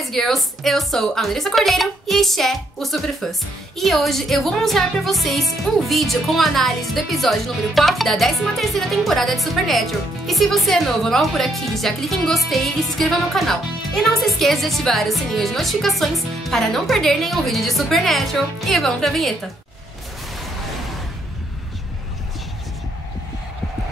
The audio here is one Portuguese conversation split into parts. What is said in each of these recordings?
Guys Girls, eu sou a Andressa Cordeiro e este é o Super Fãs. E hoje eu vou mostrar pra vocês um vídeo com análise do episódio número 4 da 13ª temporada de Supernatural. E se você é novo ou novo por aqui, já clique em gostei e se inscreva no canal. E não se esqueça de ativar o sininho de notificações para não perder nenhum vídeo de Supernatural. E vamos pra vinheta.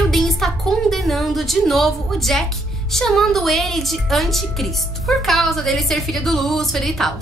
E o Dean está condenando de novo o Jack, chamando ele de anticristo, por causa dele ser filho do Lúcifer e tal.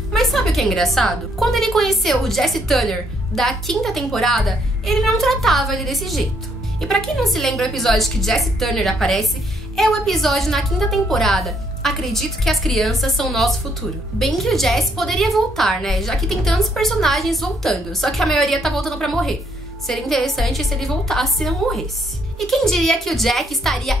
Mas sabe o que é engraçado? Quando ele conheceu o Jesse Turner da quinta temporada, ele não tratava ele desse jeito. E para quem não se lembra o episódio que Jesse Turner aparece, é o episódio na quinta temporada. Acredito que as crianças são nosso futuro. Bem que o Jesse poderia voltar, né? Já que tem tantos personagens voltando, só que a maioria tá voltando para morrer. Seria interessante se ele voltasse e não morresse. E quem diria que o Jack estaria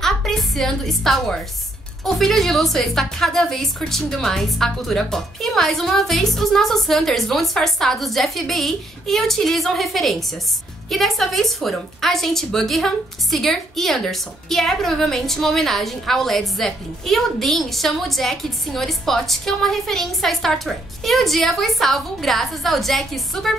apreciando Star Wars? O filho de Lúcifer está cada vez curtindo mais a cultura pop. E mais uma vez, os nossos Hunters vão disfarçados de FBI e utilizam referências. E dessa vez foram Agente Bugham, Seeger e Anderson. E é provavelmente uma homenagem ao Led Zeppelin. E o Dean chama o Jack de Sr. Spot, que é uma referência a Star Trek. E o dia foi salvo graças ao Jack super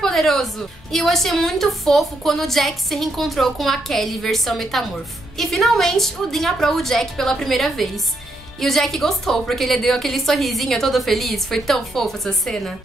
poderoso. E eu achei muito fofo quando o Jack se reencontrou com a Kelly versão metamorfo. E finalmente o Dean aprou o Jack pela primeira vez. E o Jack gostou, porque ele deu aquele sorrisinho todo feliz. Foi tão fofo essa cena.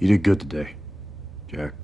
You did good today, Jack.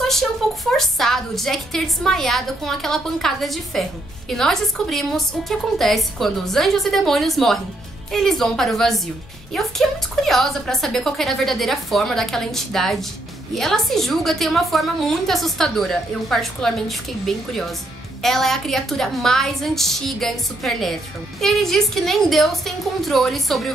Só achei um pouco forçado o Jack ter desmaiado com aquela pancada de ferro. E nós descobrimos o que acontece quando os anjos e demônios morrem. Eles vão para o vazio. E eu fiquei muito curiosa para saber qual era a verdadeira forma daquela entidade. E ela se julga ter uma forma muito assustadora. Eu particularmente fiquei bem curiosa. Ela é a criatura mais antiga em Supernatural. E ele diz que nem Deus tem controle sobre o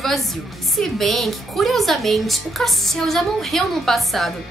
vazio. Se bem que, curiosamente, o Castiel já morreu no passado.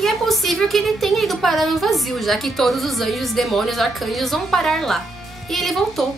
E é possível que ele tenha ido parar no vazio, já que todos os anjos, demônios, arcanjos vão parar lá. E ele voltou,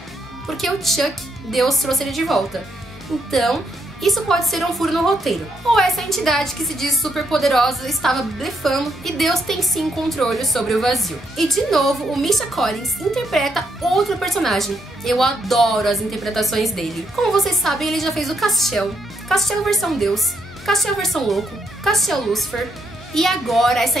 porque o Chuck, Deus trouxe ele de volta. Então, isso pode ser um furo no roteiro. Ou essa entidade que se diz super poderosa estava blefando e Deus tem sim controle sobre o vazio. E de novo, o Misha Collins interpreta outro personagem. Eu adoro as interpretações dele. Como vocês sabem, ele já fez o Castiel, Castiel versão Deus, Castiel versão Louco, Castiel Lucifer, e agora essa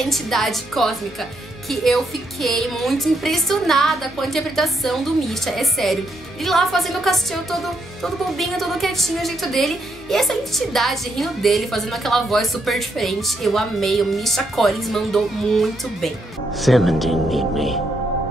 entidade cósmica que eu fiquei muito impressionada com a interpretação do Misha, é sério. Ele lá fazendo o castelo todo, todo bobinho, todo quietinho, o jeito dele. E essa entidade rindo dele, fazendo aquela voz super diferente. Eu amei, o Misha Collins mandou muito bem. Simon didn't need me.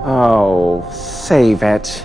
Oh, save it.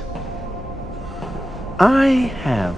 I have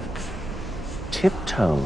tiptoed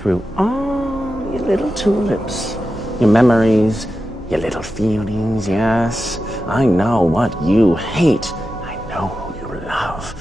through all your little tulips. Your memories, your little feelings, yes. I know what you hate. I know who you love,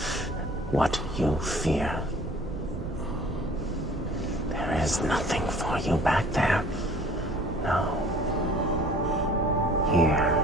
what you fear. There is nothing for you back there. No. Here.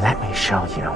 Let me show you.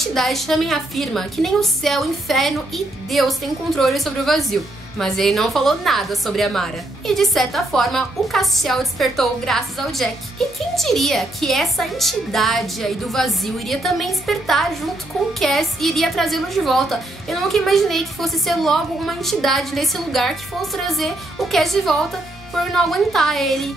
Entidade também afirma que nem o céu, o inferno e Deus têm controle sobre o vazio. Mas ele não falou nada sobre a Mara. E de certa forma, o Castiel despertou graças ao Jack. E quem diria que essa entidade aí do vazio iria também despertar junto com o Cass e iria trazê-lo de volta? Eu nunca imaginei que fosse ser logo uma entidade nesse lugar que fosse trazer o Cass de volta por não aguentar ele,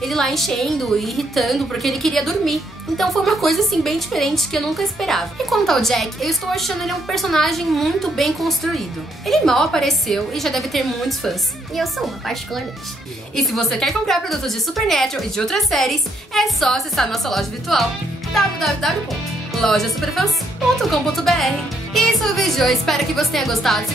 ele lá enchendo e irritando porque ele queria dormir. Então foi uma coisa assim bem diferente que eu nunca esperava. E quanto ao Jack, eu estou achando ele um personagem muito bem construído. Ele mal apareceu e já deve ter muitos fãs. E eu sou uma, particularmente. E se você quer comprar produtos de Supernatural e de outras séries, é só acessar nossa loja virtual www.lojasuperfãs.com.br e esse foi o vídeo de hoje, espero que você tenha gostado. Se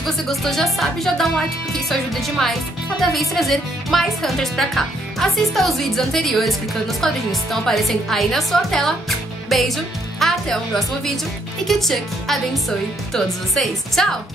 você gostou, já sabe, já dá um like, porque isso ajuda demais cada vez trazer mais Hunters pra cá. Assista os vídeos anteriores clicando nos quadrinhos que estão aparecendo aí na sua tela. Beijo, até o próximo vídeo e que o Chuck abençoe todos vocês. Tchau!